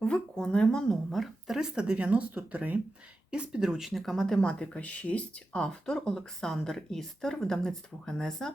Виконуємо номер 393 із підручника Математика 6, автор Олександр Істер, видавництво Генеза,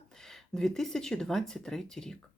2023 рік.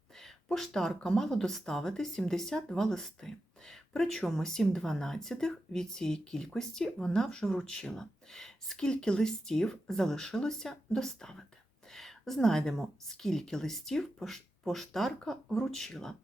Поштарка мало доставити 72 листи. Причому 7 дванадцятих від цієї кількості вона вже вручила. Скільки листів залишилося доставити? Знайдемо, скільки листів поштарка вручила.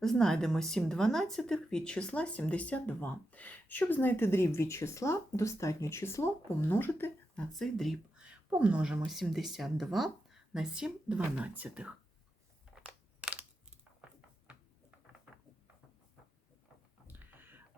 Знайдемо 7 дванадцятих від числа 72. Щоб знайти дріб від числа, достатньо число помножити на цей дріб. Помножимо 72 на 7 дванадцятих.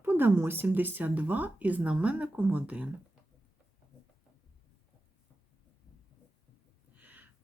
Подамо 72 із знаменником 1.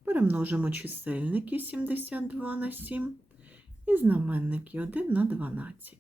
Перемножимо чисельники 72 на 7 і знаменники 1 на 12.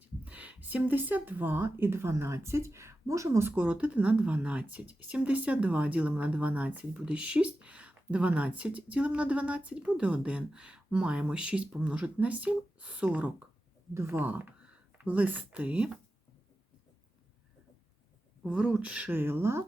72 і 12 можемо скоротити на 12. 72 ділимо на 12 буде 6, 12 ділимо на 12 буде 1. Маємо 6 помножити на 7 42 листи. Вручила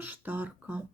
поштарка.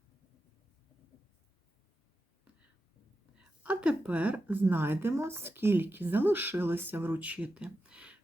А тепер знайдемо, скільки залишилося вручити.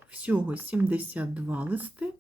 Всього 72 листи,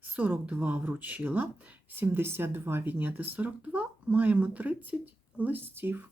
42 вручила, 72 відняти 42, маємо 30 листів.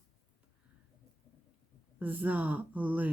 Залишилося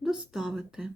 доставити.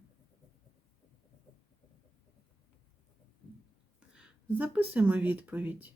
Записуємо відповідь.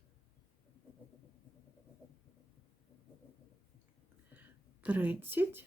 30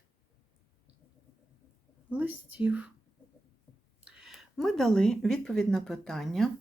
листів. Ми дали відповідь на питання,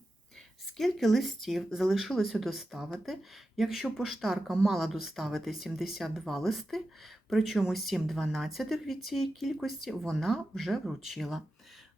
скільки листів залишилося доставити, якщо поштарка мала доставити 72 листи, причому 7 дванадцятих від цієї кількості вона вже вручила.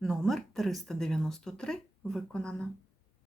Номер 393 виконано.